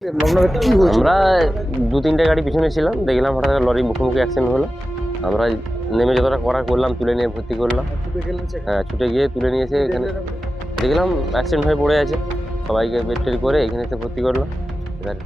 আমরা দু তিনটে গাড়ি পিছনে ছিলাম, দেখলাম হঠাৎ লরি মুখোমুখি অ্যাক্সিডেন্ট হলো। আমরা নেমে যতটা করা করলাম, তুলে নিয়ে ভর্তি করলাম? হ্যাঁ ছুটে গিয়ে তুলে নিয়ে এসে এখানে দেখলাম অ্যাক্সিডেন্ট হয়ে পড়ে আছে। সবাইকে বেড টেড করে এখানে এসে ভর্তি করলাম। এবার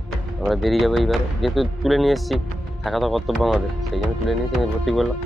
আমরা বেরিয়ে যাব এইবারে। যেহেতু তুলে নিয়ে এসেছি, থাকা তো কর্তব্য আমাদের, সেই জন্য তুলে নিয়ে এখানে ভর্তি করলাম।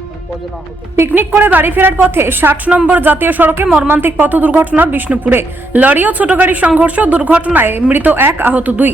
পিকনিক করে বাড়ি ফেরার পথে ষাট নম্বর জাতীয় সড়কে মর্মান্তিক পথ দুর্ঘটনা বিষ্ণুপুরে। লরি ও ছোট গাড়ির সংঘর্ষ দুর্ঘটনায় মৃত এক, আহত দুই।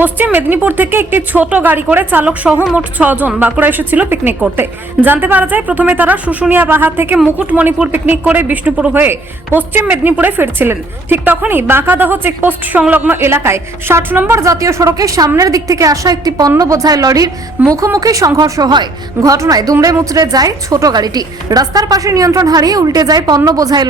পশ্চিম মেদিনীপুর থেকে একটি ছোট গাড়ি করে চালক সহ মোট ছজন বাঁকুড়া এসেছিল পিকনিক করতে। জানতে পারা যায়, প্রথমে তারা শুশুনিয়া পাহাড় থেকে মুকুটমণিপুর পিকনিক করে বিষ্ণুপুর হয়ে পশ্চিম মেদিনীপুরে ফিরছিলেন। ঠিক তখনই বাঁকাদহ চেকপোস্ট সংলগ্ন এলাকায় ষাট নম্বর জাতীয় সড়কের সামনের দিক থেকে আসা একটি পণ্য বোঝাই লরির মুখোমুখি সংঘর্ষ হয়। ঘটনায় দুমড়ে মুচড়ে যায় ছোট গাড়িটি। রাস্তার পাশে নিয়ন্ত্রণ হারিয়ে উল্টে যায় পণ্য বোঝায়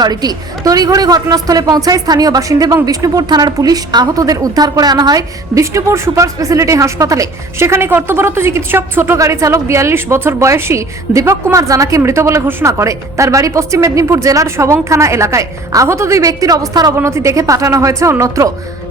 লরিটি। তড়িঘড়ি ঘটনাস্থলে পৌঁছায় স্থানীয় বাসিন্দা এবং বিষ্ণুপুর থানার পুলিশ আহতদের উদ্ধার করে আনা হয়। বিষ্ণুপুর সুপার স্পেশালিটি হাসপাতালে। সেখানে কর্তব্যরত চিকিৎসক ছোট গাড়ি চালক বিয়াল্লিশ বছর বয়সী দীপক কুমার জানাকে মৃত বলে ঘোষণা করে। তার বাড়ি পশ্চিম মেদিনীপুর জেলার সবং থানা এলাকায়। আহত দুই ব্যক্তির অবস্থার অবনতি দেখে পাঠানো হয়েছে অন্যত্র।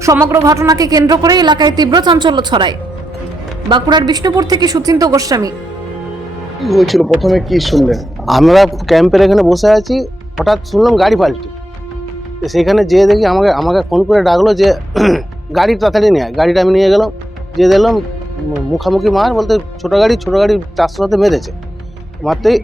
সমগ্র ঘটনাকে কেন্দ্র করে এলাকায় তীব্র চাঞ্চল্য ছড়ায়। বাঁকুড়ার বিষ্ণুপুর থেকে সুচিন্ত গোস্বামী। হয়েছিল? প্রথমে কি শুনলেন? আমরা ক্যাম্পের এখানে বসে আছি। হঠাৎ শুনলাম গাড়ি পাল্টি। সেখানে যেয়ে দেখি আমাকে আমাকে ফোন করে ডাকলো যে গাড়ি তাড়াতাড়ি নেয় গাড়িটা আমি নিয়ে গেলাম যে দেখলাম মুখামুখি মার বলতে ছোটো গাড়ি ছোটো গাড়ি চারশো সাথে মেরেছে মারতেই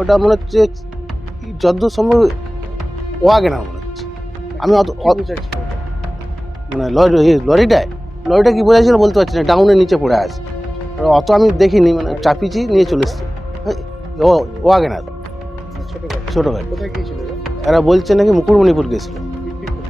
ওটা মনে হচ্ছে যতদূর সম্ভব ওয়াগেনার মনে হচ্ছে। আমি অত মানে লরি লরিটায়? লরিটা কি বোঝাচ্ছিল বলতে পারছি না ডাউনের নিচে পড়ে আছে। অত আমি দেখিনি মানে চাপিয়েছি নিয়ে চলে এসেছি। ও ছোট গাড়ি। ছোটো গাড়ি। এরা? বলছে নাকি মুকুটমণিপুর গেছিল?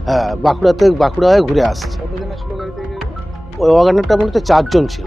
হ্যাঁ বাঁকুড়াতে বাঁকুড়া হয়ে ঘুরে আসছে? ওই ওয়াগানারটা মনে হচ্ছে চারজন ছিল।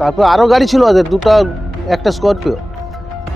তারপর? আরও গাড়ি ছিল ওদের, দুটো, একটা স্করপিও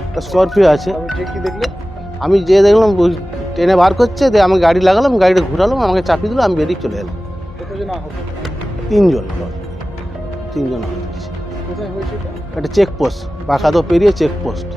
একটা স্করপিও আছে। আমি যে দেখলাম ট্রেনে বার করছে, দিয়ে আমি গাড়ি লাগালাম, গাড়িটা ঘুরালাম, আমাকে চাপিয়ে দিল, আমি বেরিয়ে চলে এলাম। তিনজন তিনজন? একটা চেকপোস্ট বাঁকাদো পেরিয়ে চেকপোস্ট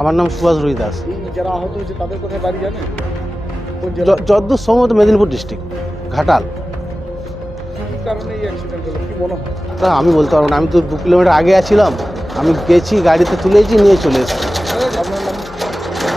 আমার নাম সুভাষ রুই দাস। যারা আহত হয়েছে তাদের কোথায় কোন জেলা? য- যতদূর সম্ভবত মেদিনীপুর ডিস্ট্রিক্ট ঘাটাল। কি কারণে এই অ্যাক্সিডেন্ট হলো? কি তা আমি বলতে পারব না আমি তো দু কিলোমিটার আগে আছিলাম আমি গেছি গাড়িতে তুলেছি নিয়ে চলে এসেছি।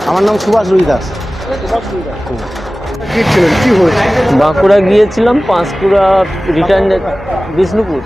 আমার নাম সুভাষ রুই দাস। সুভাষ রুইদাস। গিয়েছিলেন কি হয়েছে? বাঁকুড়া গিয়েছিলাম পাঁশকুড়া রিটার্ন বিষ্ণুপুর।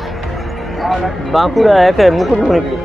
বাঁকুড়া একে মুকুটমণিপুর।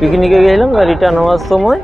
পিকনিকে গেছিলাম রিটার্ন হওয়ার সময়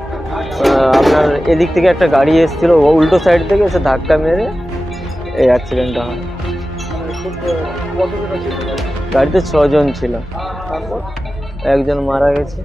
আপনার এদিক থেকে একটা গাড়ি এসেছিল উল্টো সাইড থেকে এসে ধাক্কা মেরে এই অ্যাক্সিডেন্টটা হয়। গাড়িতে ছজন ছিল। একজন মারা গেছে,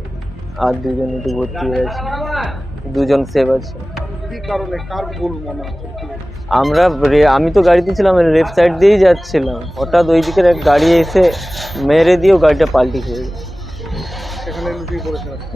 আর দুজন একটু ভর্তি হয়েছে। দুজন সেভ আছে। আমরা আমি তো গাড়িতে ছিলাম লেফট সাইড দিয়েই যাচ্ছিলাম। হঠাৎ ওই দিকের এক গাড়ি এসে মেরে দিয়েও গাড়িটা পাল্টি খেয়ে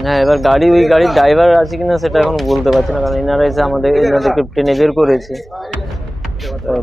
হ্যাঁ এবার গাড়ি ওই গাড়ির ড্রাইভার আছে কিনা সেটা এখন বলতে পারছি না কারণ এনারা এসে আমাদের এনাদেরকে টেনে বের করেছে।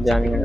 জানি না।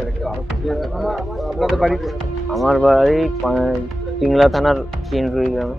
আপনাদের বাড়ি আমার বাড়ি পিংলা থানার পিনরুই গ্রামে।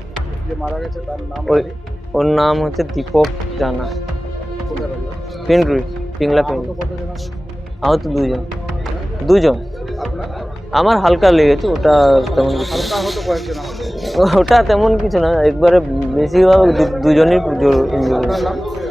যে মারা গেছে তার নাম ওই ওর নাম হচ্ছে দীপক জানা। কোথায় বাড়ি? পিনরুই আহত দুজন দুজন আপনার আমার হালকা লেগেছে ওটা তেমন কিছু। হালকা কয়েকজন ওটা তেমন কিছু না একবারে বেশিরভাগ দু- দুজনই ইঞ্জুরি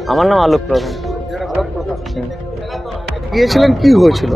আমার নাম আলোক প্রধান। গিয়েছিলেন কি হয়েছিল?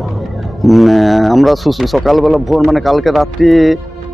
আমরা সকালবেলা ভোর মানে কালকে রাত্রি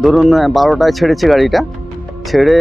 ধরুন বারোটায় ছেড়েছি গাড়িটা। ছেড়ে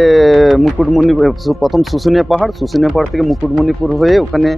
মুকুটমণি প্রথম শুশুনিয়া পাহাড় শুশুনিয়া পাহাড় থেকে মুকুটমণিপুর হয়ে ওখানে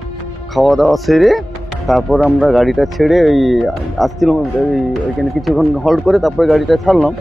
খাওয়া দাওয়া সেরে তারপর আমরা গাড়িটা ছেড়ে ওই আসছিলাম ওই ওইখানে কিছুক্ষণ হল্ড করে তারপরে গাড়িটা ছাড়লাম।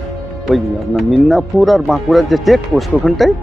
ওই আপনার মিদনাপুর আর বাঁকুড়ার যে চেক পোস্ট ওখানটায়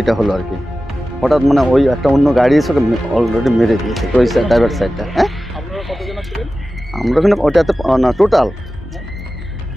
এটা হলো আর কি। হঠাৎ মানে ওই একটা অন্য গাড়ি এসে অলরেডি মেরে দিয়েছে ওই ড্রাইভার সাইডটা হ্যাঁ? আমরা ওখানে ওটাতে না টোটাল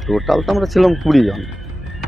টোটাল তো আমরা ছিলাম কুড়ি জন।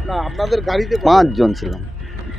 না আপনাদের গাড়িতে পাঁচজন ছিলাম।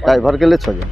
ড্রাইভার গেলে ছজন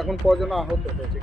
এখন কজন আহত হয়েছে?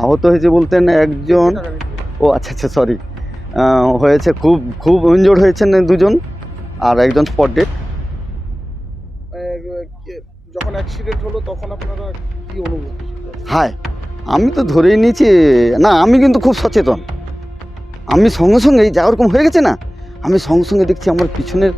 আহত হয়েছে বলতেন একজন ও আচ্ছা আচ্ছা সরি হয়েছে খুব খুব ইনজোর্ড হয়েছেন দুজন আর একজন স্পট ডেট যখন অ্যাক্সিডেন্ট হলো তখন আপনারা কি অনুভূতি হায় আমি তো ধরেই নিয়েছি না আমি কিন্তু খুব সচেতন। আমি সঙ্গে সঙ্গে যা ওরকম হয়ে গেছে না আমি সঙ্গে সঙ্গে দেখছি আমার পিছনের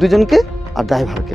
দুজনকে আর ড্রাইভারকে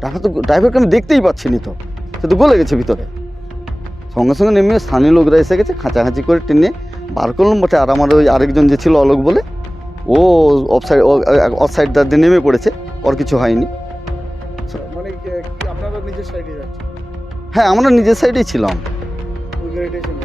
ড্রাইভার তো ড্রাইভারকে আমি দেখতেই পাচ্ছি নি তো সে তো গলে গেছে ভিতরে। সঙ্গে সঙ্গে নেমে স্থানীয় লোকরা এসে গেছে খাঁচাখাঁচি করে টেনে বার করলাম বটে আর আমার ওই আরেকজন যে ছিল অলোক বলে ও অফ সাইড অফ সাইড দিয়ে নেমে পড়েছে ওর কিছু হয়নি। মানে হ্যাঁ আমরা নিজের সাইডেই ছিলাম।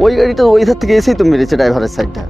ওই গাড়িটা ওই ধার থেকে এসেই তো মেরেছে ড্রাইভারের সাইডটা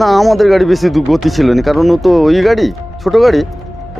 না আমাদের গাড়ি বেশি গতি ছিল না কারণ ও তো ওই গাড়ি ছোট গাড়ি।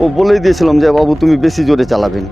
ও বলেই দিয়েছিলাম যে বাবু তুমি বেশি জোরে চালাবেন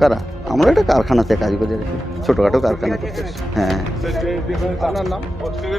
কারা? আমরা একটা কারখানাতে কাজ করি কি। ছোটোখাটো কারখানা। করতে হ্যাঁ।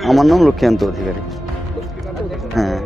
আমার নাম লক্ষ্মীকান্ত অধিকারী। হ্যাঁ।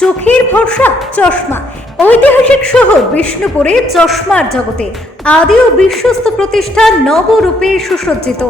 চোখের ভরসা, চশমা। ঐতিহাসিক শহর বিষ্ণুপুরে চশমার জগতে আদি ও বিশ্বস্ত প্রতিষ্ঠান নবরূপে সুসজ্জিত।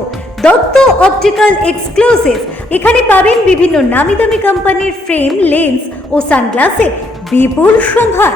Dutta optical exclusive. এখানে পাবেন বিভিন্ন নামি দামি কোম্পানির ফ্রেম, লেন্স ও সানগ্লাসের বিপুল সম্ভার।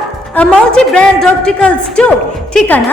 মাল্টি ব্র্যান্ড অপটিক্যাল স্টোর ঠিকানা